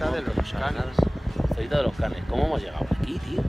Cerita de los Canes. Cerita de los Canes. ¿Cómo hemos llegado aquí, tío?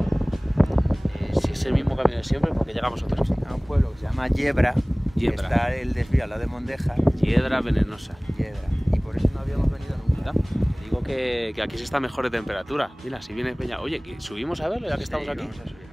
Eh, Si es el mismo camino de siempre, porque llegamos a otro sitio. a un pueblo que se llama Yebra, que Yebra. está el desvío al lado de Mondeja, Hiedra venenosa. Yebra. Y por eso no habíamos venido nunca. Digo que, que aquí se está mejor de temperatura. Mira, si viene Peña. Oye, que subimos a verlo ya que estamos aquí. Vamos a subir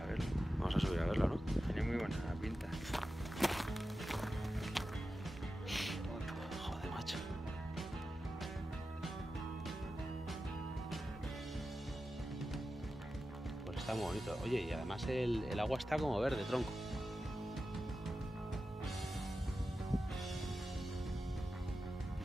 está muy bonito. Oye, y además el, el agua está como verde, tronco.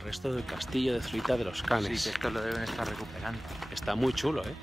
Resto del castillo de Fruita de los Sí, Canes. que esto lo deben estar recuperando. Está muy chulo, ¿eh?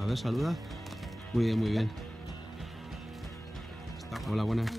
A ver, saluda. Muy bien, muy bien. Hola, buenas.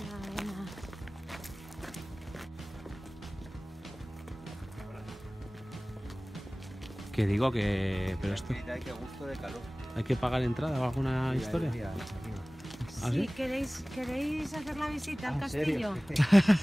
Que digo que... Pero esto... Mira, qué gusto de calor. ¿Hay que pagar entrada o alguna historia? Mira. ¿Ah, Sí, sí? ¿queréis, ¿queréis hacer la visita al castillo?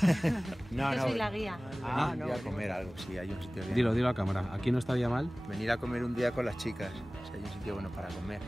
No, no. soy la guía. Ah, no. a comer algo, sí, hay un sitio bien. Dilo, dilo a cámara. Aquí no estaría mal. Venir a comer un día con las chicas. Si hay un sitio bueno para comer.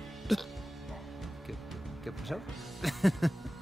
¿Qué, qué pasó?